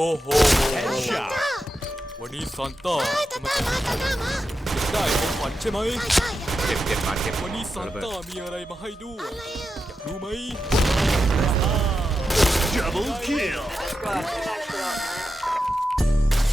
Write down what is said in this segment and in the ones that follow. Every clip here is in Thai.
โอ้โห Headshot วันนี้ซานต้าตาจะตามามาตาตามาได้ของขวัญใช่ไหมใช่ใช่อยากได้เก็บเก็บมาเก็บวันนี้ซานต้ามีอะไรมาให้ด้วยอะไรอะรู้ไหม Double kill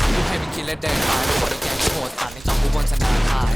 กูให้มันคิดและเดินผ่านทุกคนในแกงกูโหดสัตว์ในจอกูบนสนามทาย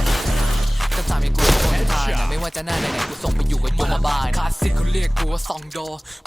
ก็ตามให้กูเป็นคนทายนะไม่ว่าจะหน้าไหนๆกูส่งไปอยู่กับยมบาลคลาสสิกเขาเรียกกูว่าซองโด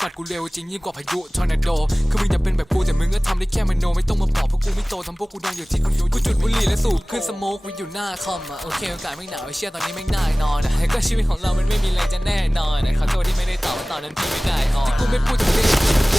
ปัดกูเร็วจริงยิ่งกว่าพายุทอร์นาโดคือมึงจะเป็นแบบกูแต่มึงก็ทำได้แค่มโนไม่ต้องมาบอกเพราะกูไม่โตทำพวกกูดังอยู่ที่คอนโดกูจุดบุหรี่และสูบขึ้นสโมกไว้อยู่หน้าคอมอะโอเคโอกาสไม่หนาวไอ้เชี่ยตอนนี้ไม่น่านอนอะก็ชีวิตของเรามันไม่มีอะไรจะแน่นอนอะขอโทษที่ไม่ได้ตอบว่าตอนนั้นพี่ไม่ได้ออนที่กูไม่พูดถึงเรื่องจริงกู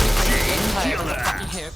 ไม่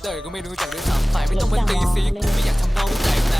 เคยเห็นใคร fucking hater ก็ไม่รู้จักด้วยซ้ำไปไม่ต้องมาตีซีกูไม่อยากทำน้องใจใน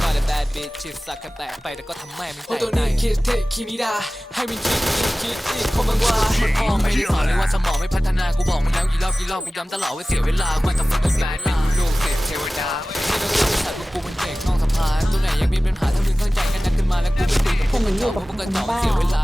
ก็แต่ bad bitch ชิดสักกระแตกไปแต่ก็ทำแม่มึงใจในตัวนี้คิดเทคิมิดาให้มันคิดคิดคิดอีกคนบางว่าพ่อไม่ได้สอนเลยว่าสมองไม่พัฒนากูบอกมึงแล้วกี่รอบกี่รอบกูย้ำตลอดว่าเสียเวลามันจะฟุ้งแต่แฟนเป็นลูกเศษเทวดาไม่ต้องสงสัยว่ากูเป็นเด็กนอกสะพานตัวไหนยังมีปัญหาถ้ามึงเข้าใจกันนักขึ้นมาแล้วกูไม่ตีกับพวกมึงเจาะพวกมึงกระจอกเสียเวลา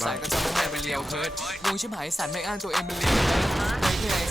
โหดเมื่อไหร่สายก็จะไม่แม่ไปเลียวเพิร์ดงงชิบหายสันไม่อ้างตัวเองเป็นเลียวเพิร์ดไปเรื่อย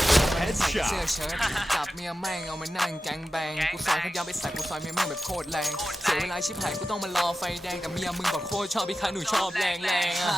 ใส่เสื้อเชิ้ตจับเมียแม่งเอามานั่งแกงแบงกูซอยเขายาวไปใส่กูซอยเมียแม่งแบบโคตรแรงเสียเวลาชิบหายกูต้องมารอไฟแดงกับเมียมึงบอกโคตรชอบพี่คะหนูชอบแรงแรงอะ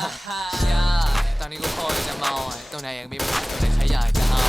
ตอนนี้กูโคตรจะเมาอะตัวไหนยังมีปัญหาตัวไหนใครอยากจะเอา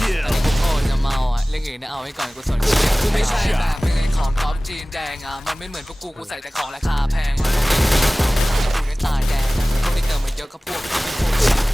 kill ตอนนี้กูโคตรจะเมาอะเรื่องอื่นนะเอาไว้ก่อนกูสนใจกูไม่ใช่แบบไม่ใช่ของท็อปจีนแดงอะมันไม่เหมือนพวกกูกูใส่แต่ของราคาแพงกูใน ตาแดงพวกที่เติมมาเยอะก็พวก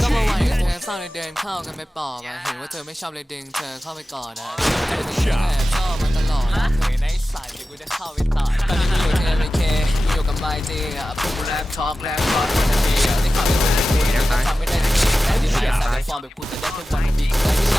ก็มาไหวกับเธอเศร้าเลยเดินเข้ากันไปปอบเห็นว่าเธอไม่ชอบเลยดึงเธอเข้าไปก่อนอะเธอแอบชอบมาตลอดเคยในสายเดี๋ยวกูจะเข้าไปต่อตอนนี้กูอยู่ที่ MK กูอยู่กับไมจีอะพวกกูแรปช็อกแรปช็อกคนละทีอะที่เข้าไปเป็นทีทำไม่ได้ทีแต่ที่ไหนสายฟอร์มแบบกูจะได้ทุกวันบีกูได้ที่ไหน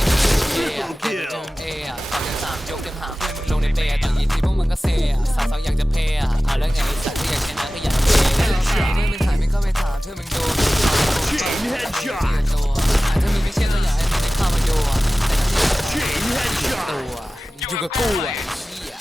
เออะเจออะตอนกันสามยกกันหาเพื่อนมึงลงในเปย์ตอนยินทีพวกมึงก็เซ่อะสาวสาวอยากจะเพย์อะเอาแล้วไงไอ้สัตว์ที่อยากชนะก็อยากเพย์ ตัวถ้ามึงไม่เชื่อก็อยากให้มึงได้เข้ามาดูอะแต่ถ้ามึง Chain headshot ตัวอยู่กับกูอะเหี้ย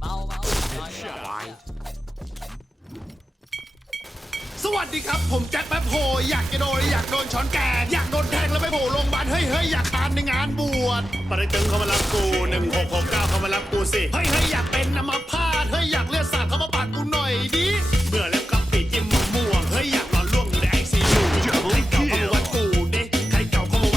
เบาเบาสวัสดีครับ ผมแจ็คแป๊บโฮอยากจะโดนอยากโดนช้อนแกงอยากโดนแทงแล้วไปโผล่โรงพยาบาลเฮ้ยเฮ้ยอยากตานในงานบวชปริตึงเขามารับกูหนึ่งหกหกเก้าเขามารับกูสิ เฮ้ยเฮ้ยอยากเป็นน้ำมาพาดเฮ้ยอยากเลือดสาดเขามาปาด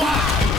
ช้